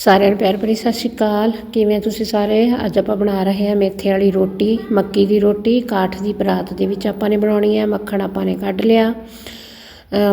ਸਾਰਿਆਂ ਨੂੰ ਪਿਆਰ ਭਰੀ ਸਤਿ ਸ਼੍ਰੀ ਅਕਾਲ। ਕਿਵੇਂ ਤੁਸੀਂ ਸਾਰੇ? ਅੱਜ ਆਪਾਂ ਬਣਾ ਰਹੇ ਹਾਂ ਮੇਥੇ ਵਾਲੀ ਰੋਟੀ, ਮੱਕੀ ਦੀ ਰੋਟੀ, ਕਾਠ ਦੀ ਪਰਾਤ ਦੇ ਵਿੱਚ ਆਪਾਂ ਨੇ ਬਣਾਉਣੀ ਹੈ, ਮੱਖਣ ਆਪਾਂ ਨੇ ਕੱਢ ਲਿਆ।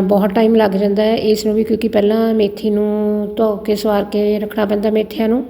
ਬਹੁਤ ਟਾਈਮ ਲੱਗ ਜਾਂਦਾ ਹੈ ਇਸ ਨੂੰ ਵੀ ਕਿਉਂਕਿ ਪਹਿਲਾਂ ਮੇਥੀ ਨੂੰ ਧੋ ਕੇ, ਸਵਾਰ ਕੇ ਰੱਖਣਾ ਪੈਂਦਾ ਮੇਥਿਆਂ ਨੂੰ।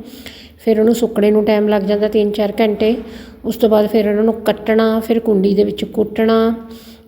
ਫਿਰ ਉਹਨੂੰ ਸੁੱਕਣੇ ਨੂੰ ਟਾਈਮ ਲੱਗ ਜਾਂਦਾ 3-4 ਘੰਟੇ। ਉਸ ਤੋਂ ਬਾਅਦ ਫਿਰ ਉਹਨਾਂ ਨੂੰ ਕੱਟਣਾ, ਫਿਰ ਕੁੰਡੀ ਦੇ ਵਿੱਚ ਕੁੱਟਣਾ।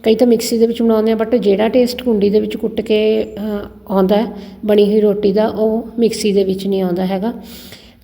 ਕਈ ਤਾਂ ਮਿਕਸੀ ਦੇ ਵਿੱਚ ਬਣਾਉਂਦੇ ਆ ਬਟ ਜਿਹੜਾ ਟੇਸਟ ਕੁੰਡੀ ਦੇ ਵਿੱਚ ਕੁੱਟ ਕੇ ਆਉਂਦਾ ਬਣੀ ਹੋਈ ਰੋਟੀ ਦਾ, ਉਹ ਮਿਕਸੀ ਦੇ ਵਿੱਚ ਨਹੀਂ ਆਉਂਦਾ ਹੈਗਾ।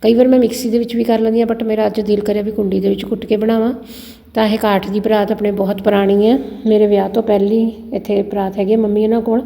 ਕਈ ਵਾਰ ਮੈਂ ਮਿਕਸੀ ਦੇ ਵਿੱਚ ਵੀ ਕਰ ਲੈਂਦੀ ਹਾਂ ਬਟ ਮੇਰਾ ਅੱਜ ਦਿਲ ਕਰਿਆ ਵੀ ਕੁੰਡੀ ਦੇ ਵਿੱਚ ਕੁੱਟ ਕੇ ਬਣਾਵਾਂ। ਤਾਂ ਇਹ ਕਾਠ ਦੀ ਪਰਾਤ ਆਪਣੇ ਬਹੁਤ ਪੁਰਾਣੀ ਹੈ। ਮੇਰੇ ਵਿਆਹ ਤੋਂ ਪਹਿਲੀ ਇੱਥੇ ਪਰਾਤ ਹੈਗੀ ਹੈ ਮੰਮੀ ਉਹਨਾਂ ਕੋਲ।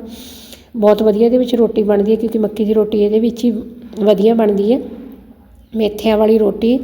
ਬਹੁਤ ਵਧੀਆ ਇਹਦੇ ਵਿੱਚ ਰੋਟੀ ਬਣਦੀ ਹੈ, ਕਿਉਂਕਿ ਮੱਕੀ ਦੀ ਰੋਟੀ ਇਹਦੇ ਵਿੱਚ ਹੀ ਵਧੀਆ ਬਣਦੀ ਹੈ। ਮੇਥਿਆਂ ਵਾਲੀ ਰੋਟੀ,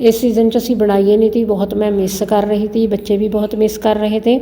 ਇਸ ਸੀਜ਼ਨ 'ਚ ਅਸੀਂ ਬਣਾਈਏ ਨਹੀਂ ਤੀ, ਬਹੁਤ ਮੈਂ ਮਿਸ ਕਰ ਰਹੀ ਤੀ, ਬੱਚੇ ਵੀ ਬਹੁਤ ਮਿਸ ਕਰ ਰਹੇ ਤੇ।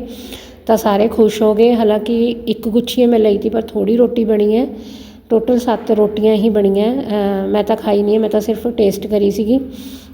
ਤਾਂ ਸਾਰੇ ਖੁਸ਼ ਹੋ ਗਏ। ਹਾਲਾਂਕਿ ਇੱਕ ਗੁੱਛੀ ਮੈਂ ਲਈ ਤੀ ਪਰ ਥੋੜ੍ਹੀ ਰੋਟੀ ਬਣੀ ਹੈ। ਟੋਟਲ ਸੱਤ ਰੋਟੀਆਂ ਹੀ ਬਣੀਆਂ। ਮੈਂ ਤਾਂ ਖਾਈ ਨਹੀਂ ਹੈ, ਮੈਂ ਤਾਂ ਸਿਰਫ ਟੇਸਟ ਕਰੀ ਸੀਗੀ,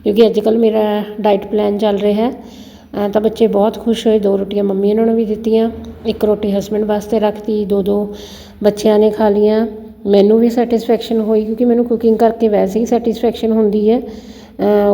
ਕਿਉਂਕਿ ਅੱਜ ਕੱਲ੍ਹ ਮੇਰਾ ਡਾਈਟ ਪਲਾਨ ਚੱਲ ਰਿਹਾ ਹੈ। ਤਾਂ ਬੱਚੇ ਬਹੁਤ ਖੁਸ਼ ਹੋਏ, ਦੋ ਰੋਟੀਆਂ ਮੰਮੀ ਇਹਨਾਂ ਨੂੰ ਵੀ ਦਿੱਤੀਆਂ, ਇੱਕ ਰੋਟੀ ਹਸਬੈਂਡ ਵਾਸਤੇ ਰੱਖਤੀ ਦੋ ਦੋ ਬੱਚਿਆਂ ਨੇ ਖਾ ਲੀਆਂ ਮੈਨੂੰ ਵੀ ਸੈਟੀਸਫੈਕਸ਼ਨ ਹੋਈ, ਕਿਉਂਕਿ ਮੈਨੂੰ ਕੁਕਿੰਗ ਕਰਕੇ ਵੈਸੇ ਹੀ ਸੈਟੀਸਫੈਕਸ਼ਨ ਹੁੰਦੀ ਹੈ।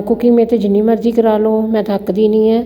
ਕੁਕਿੰਗ ਮੇ ਤੇ ਜਿੰਨੀ ਮਰਜ਼ੀ ਕਰਾ ਲਓ, ਮੈਂ ਥੱਕਦੀ ਨਹੀਂ ਹੈ।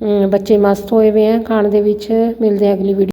ਬੱਚੇ ਮਸਤ ਹੋਏ ਵੇ ਹੈ ਖਾਣ ਦੇ ਵਿੱਚ ਮਿਲਦੇ ਆ ਅਗਲੀ ਵੀਡੀਓ